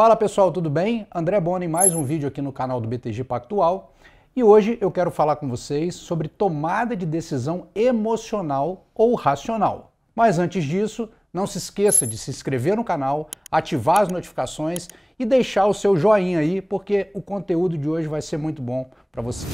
Fala pessoal, tudo bem? André Boni, mais um vídeo aqui no canal do BTG Pactual. E hoje eu quero falar com vocês sobre tomada de decisão emocional ou racional. Mas antes disso, não se esqueça de se inscrever no canal, ativar as notificações e deixar o seu joinha aí, porque o conteúdo de hoje vai ser muito bom para você.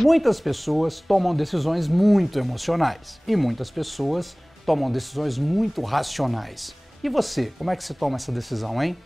Muitas pessoas tomam decisões muito emocionais e muitas pessoas tomam decisões muito racionais. E você, como é que você toma essa decisão, hein?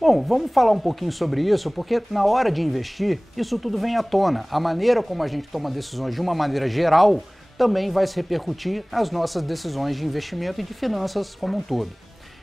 Bom, vamos falar um pouquinho sobre isso, porque na hora de investir, isso tudo vem à tona. A maneira como a gente toma decisões de uma maneira geral também vai se repercutir nas nossas decisões de investimento e de finanças como um todo.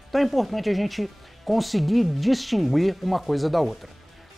Então é importante a gente conseguir distinguir uma coisa da outra.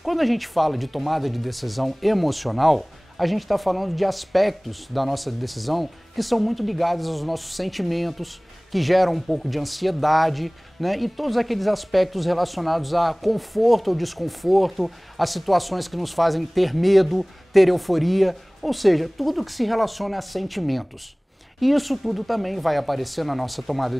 Quando a gente fala de tomada de decisão emocional, a gente está falando de aspectos da nossa decisão que são muito ligados aos nossos sentimentos, que geram um pouco de ansiedade, né? E todos aqueles aspectos relacionados a conforto ou desconforto, a situações que nos fazem ter medo, ter euforia, ou seja, tudo que se relaciona a sentimentos. E isso tudo também vai aparecer na nossa tomada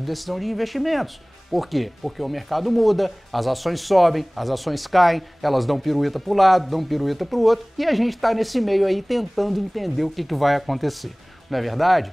de decisão de investimentos. Por quê? Porque o mercado muda, as ações sobem, as ações caem, elas dão pirueta para o lado, dão pirueta para o outro, e a gente está nesse meio aí tentando entender o que, que vai acontecer. Não é verdade?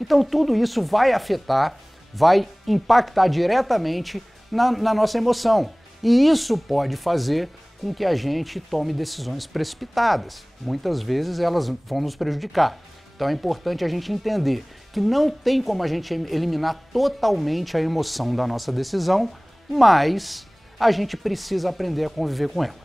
Então tudo isso vai afetar, vai impactar diretamente na, na nossa emoção. E isso pode fazer com que a gente tome decisões precipitadas. Muitas vezes elas vão nos prejudicar. Então é importante a gente entender que não tem como a gente eliminar totalmente a emoção da nossa decisão, mas a gente precisa aprender a conviver com ela.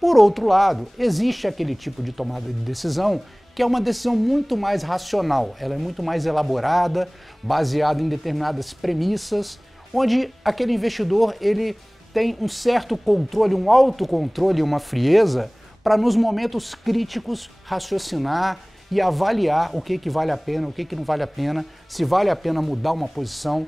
Por outro lado, existe aquele tipo de tomada de decisão que é uma decisão muito mais racional, ela é muito mais elaborada, baseada em determinadas premissas, onde aquele investidor ele tem um certo controle, um autocontrole, uma frieza para nos momentos críticos raciocinar e avaliar o que, que vale a pena, o que, que não vale a pena, se vale a pena mudar uma posição,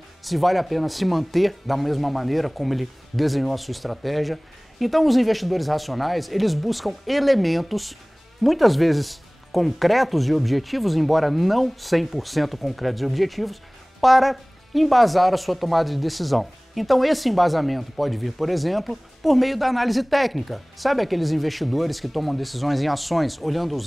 se vale a pena se manter da mesma maneira como ele desenhou a sua estratégia. Então os investidores racionais, eles buscam elementos, muitas vezes concretos e objetivos, embora não 100% concretos e objetivos, para embasar a sua tomada de decisão. Então esse embasamento pode vir, por exemplo, por meio da análise técnica. Sabe aqueles investidores que tomam decisões em ações olhando os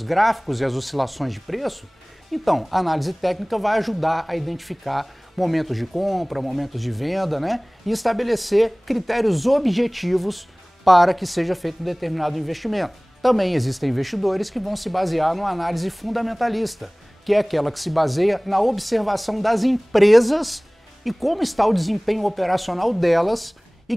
gráficos e as oscilações de preço? Então, a análise técnica vai ajudar a identificar momentos de compra, momentos de venda, né? E estabelecer critérios objetivos para que seja feito um determinado investimento. Também existem investidores que vão se basear numa análise fundamentalista, que é aquela que se baseia na observação das empresas e como está o desempenho operacional delas e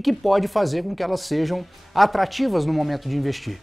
que pode fazer com que elas sejam atrativas no momento de investir.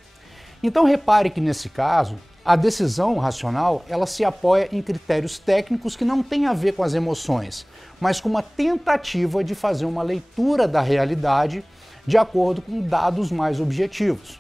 Então repare que nesse caso, a decisão racional, ela se apoia em critérios técnicos que não têm a ver com as emoções, mas com uma tentativa de fazer uma leitura da realidade de acordo com dados mais objetivos.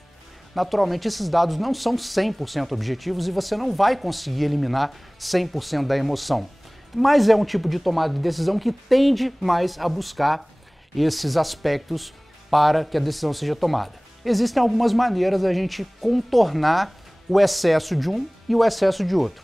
Naturalmente, esses dados não são 100% objetivos e você não vai conseguir eliminar 100% da emoção mas é um tipo de tomada de decisão que tende mais a buscar esses aspectos para que a decisão seja tomada. Existem algumas maneiras da gente contornar o excesso de um e o excesso de outro.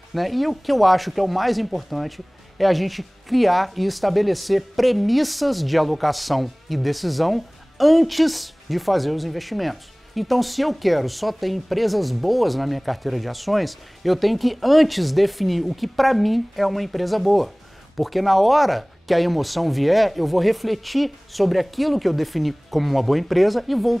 Né? E o que eu acho que é o mais importante é a gente criar e estabelecer premissas de alocação e decisão antes de fazer os investimentos. Então, se eu quero só ter empresas boas na minha carteira de ações, eu tenho que antes definir o que para mim é uma empresa boa. Porque na hora que a emoção vier, eu vou refletir sobre aquilo que eu defini como uma boa empresa e vou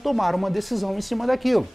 tomar uma decisão em cima daquilo.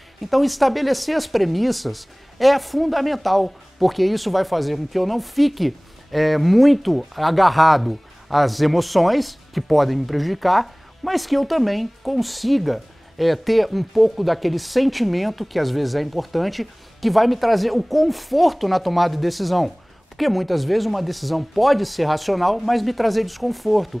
Então, estabelecer as premissas é fundamental, porque isso vai fazer com que eu não fique é, muito agarrado às emoções, que podem me prejudicar, mas que eu também consiga é, ter um pouco daquele sentimento, que às vezes é importante, que vai me trazer o conforto na tomada de decisão. Porque muitas vezes uma decisão pode ser racional, mas me trazer desconforto.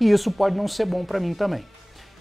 E isso pode não ser bom para mim também.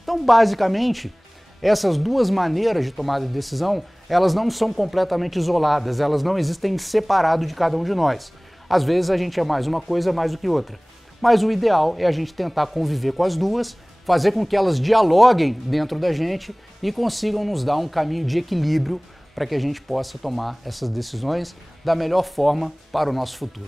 Então, basicamente, essas duas maneiras de tomada de decisão, elas não são completamente isoladas, elas não existem separado de cada um de nós. Às vezes a gente é mais uma coisa mais do que outra. Mas o ideal é a gente tentar conviver com as duas fazer com que elas dialoguem dentro da gente e consigam nos dar um caminho de equilíbrio para que a gente possa tomar essas decisões da melhor forma para o nosso futuro,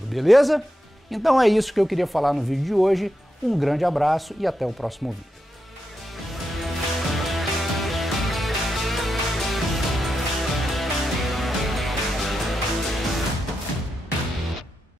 beleza? Então é isso que eu queria falar no vídeo de hoje. Um grande abraço e até o próximo vídeo.